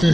All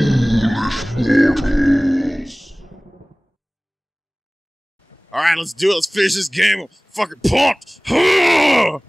right, let's do it. Let's finish this game. I'm fucking pumped.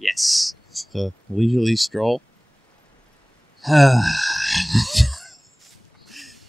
Yes. the uh, leisurely stroll.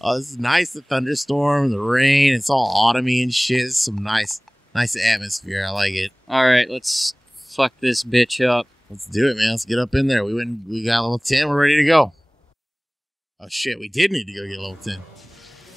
Oh, this is nice. The thunderstorm, the rain. It's all autumny and shit. It's some nice, nice atmosphere. I like it. All right, let's fuck this bitch up. Let's do it, man. Let's get up in there. We went. We got a level ten. We're ready to go. Oh shit, we did need to go get ten.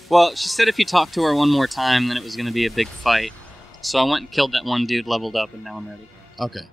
Well, she said if you talk to her one more time, then it was going to be a big fight. So I went and killed that one dude, leveled up, and now I'm ready. Okay.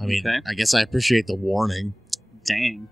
I mean, Okay. I guess I appreciate the warning. Dang.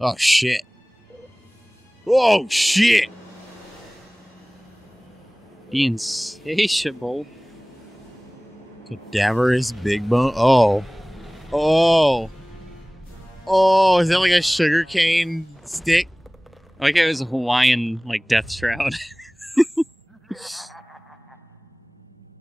Oh shit. Oh shit. Be insatiable. Cadaverous big bone. Oh. Oh. Oh, is that like a sugarcane stick? I like it was a Hawaiian like death shroud.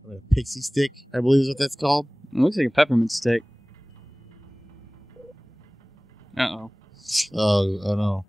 A pixie stick, I believe is what that's called. it looks like a peppermint stick. Uh oh. Oh, oh no.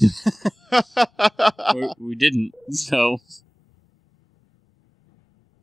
we, we didn't. So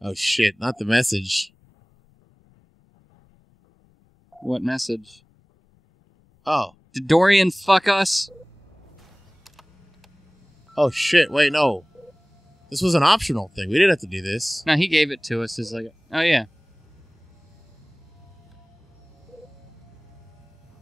oh shit, not the message. What message? Oh. Did Dorian fuck us? Oh shit, wait, no. This was an optional thing. We didn't have to do this. No, he gave it to us as like, oh yeah.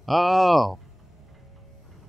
Oh.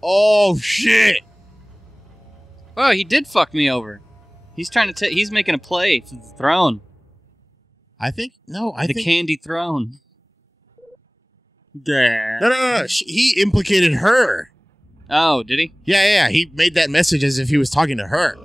Oh shit. Oh, he did fuck me over. He's trying to. he's making a play for the throne, I think no, I the think candy throne. No, no, no, no. Sh- He implicated her. Oh, did he? Yeah, yeah, yeah. He made that message as if he was talking to her.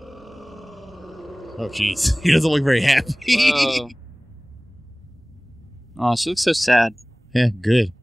Oh, jeez. He doesn't look very happy. Oh. she looks so sad. yeah, good.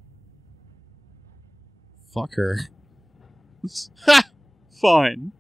Fuck her. Fine.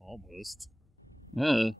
Almost. Uh,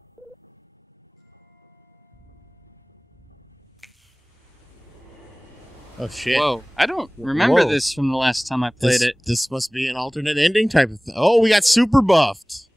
Oh, shit. whoa, I don't remember Whoa. this from the last time I played this, it. This must be an alternate ending type of thing. Oh, we got super buffed.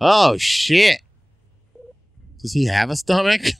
Oh, shit. Does he have a stomach?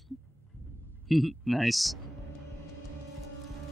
nice.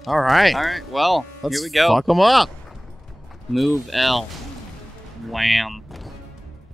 All right. All right, well, Let's here we go. Fuck him up. Move L. Wham.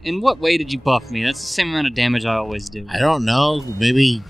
In what way did you buff me? That's the same amount of damage I always do. I don't know. Maybe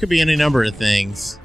could be any number of things.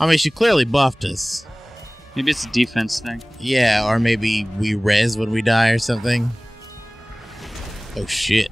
I mean, she clearly buffed us. Maybe it's a defense thing. Yeah, or maybe we res when we die or something. Oh shit.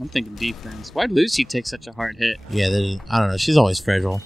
I'm thinking defense. Why'd Lucy take such a hard hit? Yeah, is, I don't know. She's always fragile.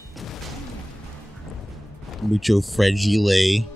Mucho fragile.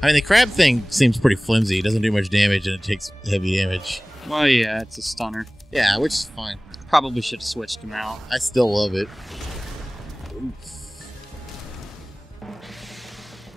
I mean, the crab thing seems pretty flimsy. It doesn't do much damage and it takes heavy damage. Well, yeah, it's a stunner. Yeah, which is fine. Probably should have switched him out. I still love it.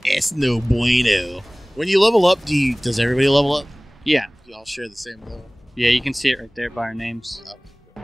Es no bueno. When you level up, do you does everybody level up? Yeah. You all share the same level. Yeah, you can see it right there by our names. Oh.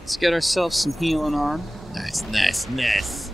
Let's get ourselves some healing on. Nice, nice, nice.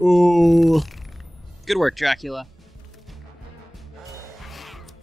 Ooh. Good work, Dracula.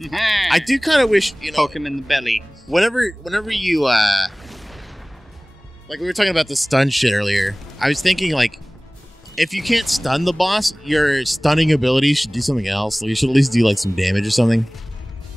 I do kind of wish, you know, poke him in the belly. whenever whenever you uh like we were talking about the stun shit earlier. I was thinking like if you can't stun the boss, your stunning ability should do something else. Like, you should at least do like some damage or something.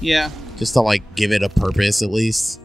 Yeah. Just to like give it a purpose at least.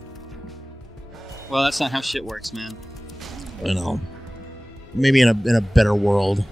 Well, that's not how shit works, man. I know. Maybe in a in a better world.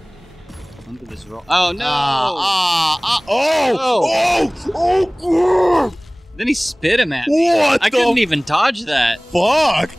Under this roll. Oh no! Ah, ah, ah, oh, oh, oh, then he spit him at me. What I couldn't even dodge that. fuck!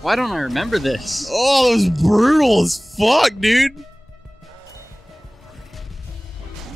Why don't I remember this? Oh, that was brutal as fuck, dude.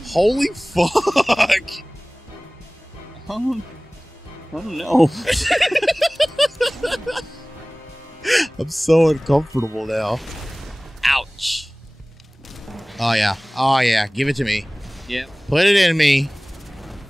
Holy fuck! I don't know. I'm so uncomfortable now. Oh yeah. Oh yeah. Give it to me. Yep. Put it in me.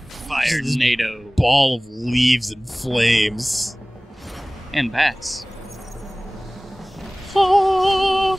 Fire NATO Ball of leaves and flames. and bats. Ah.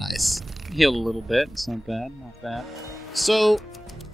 Nice. Healed a little bit. It's not bad. Not bad. So,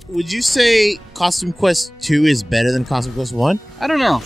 would you say Costume Quest 2 is better than Costume Quest 1? I don't know.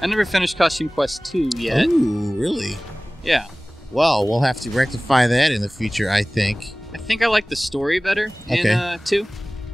I never finished Costume Quest 2 yet. Ooh, really? Yeah. Well, we'll have to rectify that in the future, I think. I think I like the story better in Okay. uh, 2.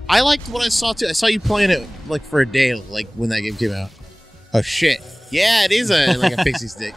I liked what I saw too. I saw you playing it like for a day, like when that game came out. Oh shit! Yeah, it is a like a pixie stick.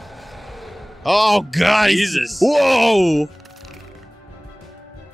Oh god! Jesus. Whoa!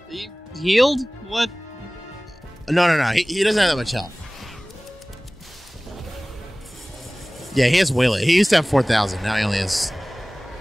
You healed? What? No, no, no. He, he doesn't have that much health. Yeah, he has way less. He used to have four thousand. Now he only has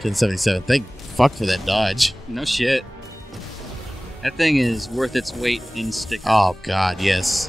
ten seventy seven. Thank fuck for that dodge. No shit. That thing is worth its weight in stick. Oh god, yes.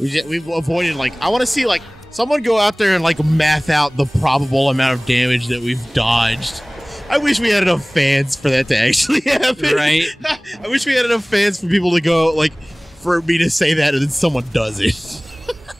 We we've avoided like I want to see like someone go out there and like math out the probable amount of damage that we've dodged. I wish we had enough fans for that to actually happen. Right? I wish we had enough fans for people to go like for me to say that and then someone does it.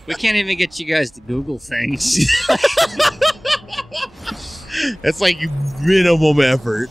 We can't even get you guys to Google things. It's like minimum effort.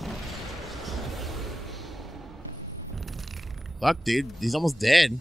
Fuck, dude, he's almost dead.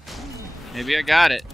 Maybe I got it.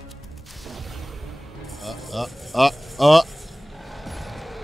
Uh, uh, uh, uh.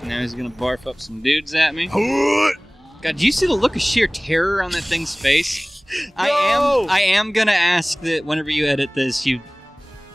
Now he's gonna barf up some dudes at me. God, do you see the look of sheer terror on that thing's face? I am. I am gonna ask that whenever you edit this, you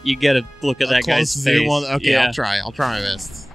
you get a look at A that guy's face. zoom on- Okay, yeah, I'll try. I'll try my best.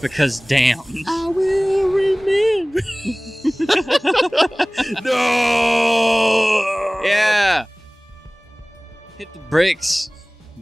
Because damn. I will remember. no. Yeah. Hit the bricks.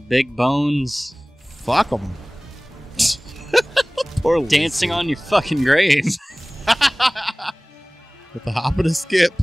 Big bones. Fuck them. Poor Dancing on your fucking grave. with a hop and a skip.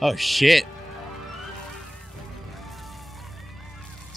Oh shit!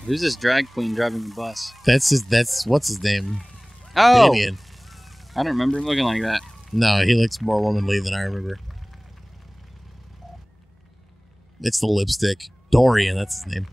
Who's this drag queen driving the bus? That's his. That's what's his name? Oh, Damien. I don't remember him looking like that. No, he looks more womanly than I remember. It's the lipstick. Dorian, that's his name.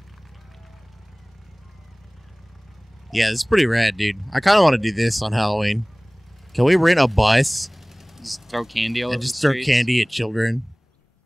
Yeah, this is pretty rad, dude. I kind of want to do this on Halloween. Can we rent a bus Just throw candy all and just throw streets? candy at children?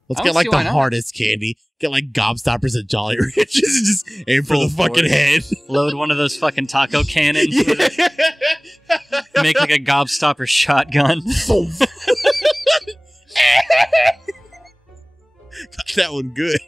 Let's get like the hardest candy. Get like gobstoppers at Jolly Ranchers and just aim for Full the fucking head. Load one of those fucking taco cannons. with it. Make like a gobstopper shotgun. Got that one good.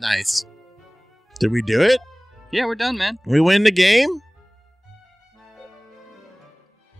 Nice. Did we do it? yeah, we're done, man. We win the game?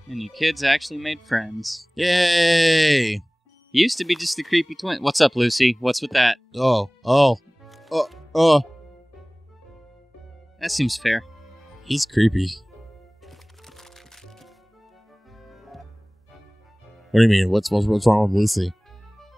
And you kids actually made friends. Yay! You used to be just the creepy twin. What's up, Lucy? What's with that? Oh, oh, oh, oh. That seems fair. He's creepy. What do you mean? What's what's, what's wrong with Lucy?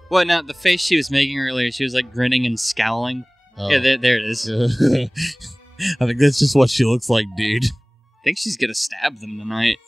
What now? The face she was making earlier, she was like grinning and scowling. Oh. Yeah, there, there it is. I think that's just what she looks like, dude. I think she's gonna stab them tonight.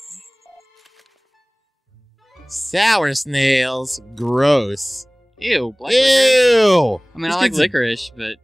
Sour snails, gross. Ew, black licorice. Ew. I mean, I These like licorice, but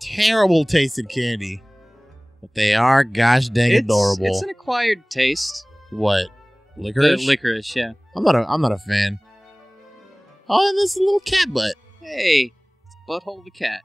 Terrible tasting candy, but they are gosh dang it's, adorable. it's an acquired taste. what The licorice? licorice, yeah. I'm not a I'm not a fan. Oh, and this little cat butt. Hey, it's Butthole the Cat.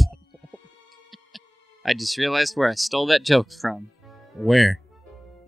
I just realized where I stole that joke from. Where?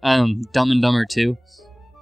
Um, Dumb and Dumber 2.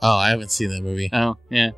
Oh, I haven't seen that movie. Oh, yeah.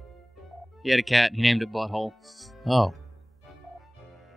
He had a cat, he named it Butthole. Oh.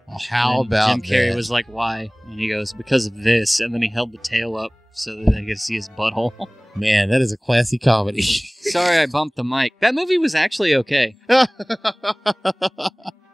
Well, how And about Jim Carrey that? was like, why? And he goes, because of this. And then he held the tail up so that they could see his butthole. Man, that is a classy comedy. Sorry, I bumped the mic. That movie was actually okay.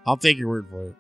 I'll take your word for it.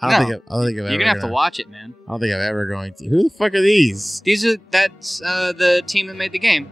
I don't No. think I, I don't think I've You're gonna have to gonna- watch it, man. I don't think I'm ever going to. Who the fuck are these? These are that's uh, the team that made the game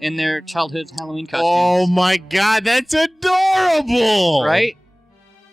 in their childhood Halloween costumes. Oh my god, that's adorable! right?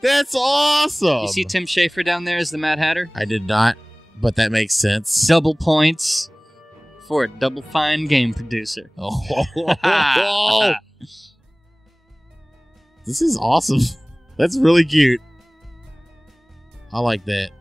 That's awesome. You see Tim Schafer down there as the Mad Hatter? I did not, but that makes sense. Double points for a double fine game producer. Oh, this is awesome. That's really cute. I like that.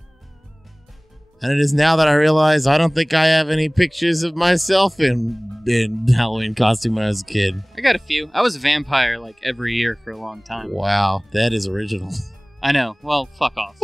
And it is now that I realize I don't think I have any pictures of myself in in Halloween costume when I was a kid. I got a few. I was a vampire like every year for a long time. Wow, that is original. I know. Well, fuck off.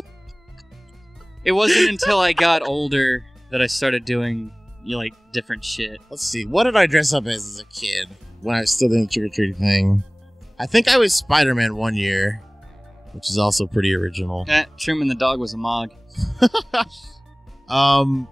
it wasn't until I got older that I started doing you know, like different shit. Let's see, what did I dress up as as a kid when I was still doing the trick or treating thing? I think I was Spider Man one year, which is also pretty original. Eh, Truman the dog was a mog. Um,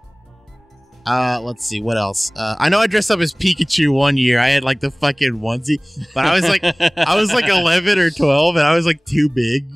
uh, let's see what else. Uh, I know I dressed up as Pikachu one year. I had like the fucking onesie, but I was like, I was like 11 or 12, and I was like too big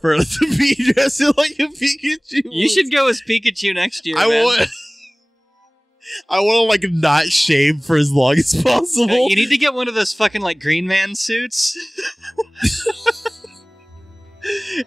for to be dressed like a Pikachu. You should go as Pikachu next year. I man. want. I want to like not shave for as long as possible. You need to get one of those fucking like Green Man suits.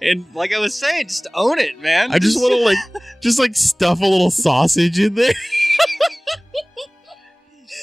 And like I was saying, just own it, man. I just want to like, just like stuff a little sausage in there.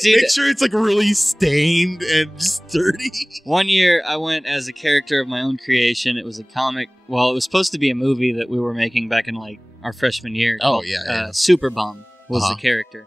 Dude, Make sure it's like really stained and just dirty. One year I went as a character of my own creation. It was a comic. Well, it was supposed to be a movie that we were making back in like our freshman year. Oh, called, yeah, yeah. Uh, Super Bomb was Uh-huh. the character,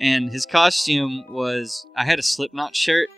and his costume was I had a Slipknot shirt,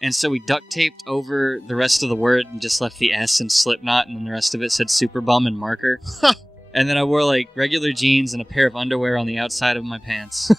and so we duct taped over the rest of the word and just left the S in Slipknot, and then the rest of it said Super Bum in marker. and then I wore like regular jeans and a pair of underwear on the outside of my pants.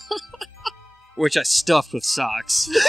Which I stuffed with socks.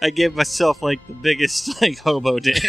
I gave myself like the biggest like hobo dick.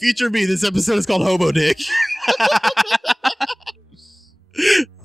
Future me, this episode is called Hobo Dick.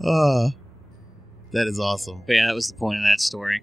uh, that is awesome. But yeah, that was the point of that story.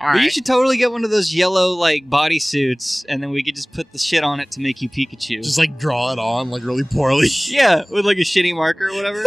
All But you should totally get one of those yellow like bodysuits, and then we could just put the shit on it to make you Pikachu. Just like draw it on like really poorly. yeah, with like a shitty marker or whatever.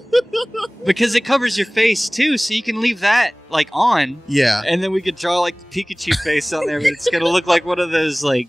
because it covers your face too, so you can leave that like on, Yeah. and then we could draw like the Pikachu face on there, but it's gonna look like one of those like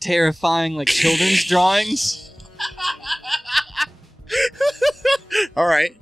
terrifying like children's drawings. All right.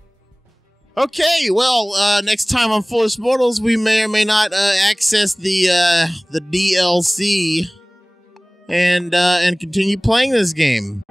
Okay, well, uh, next time on Foolish Mortals, we may or may not uh, access the uh, the DLC and uh, and continue playing this game.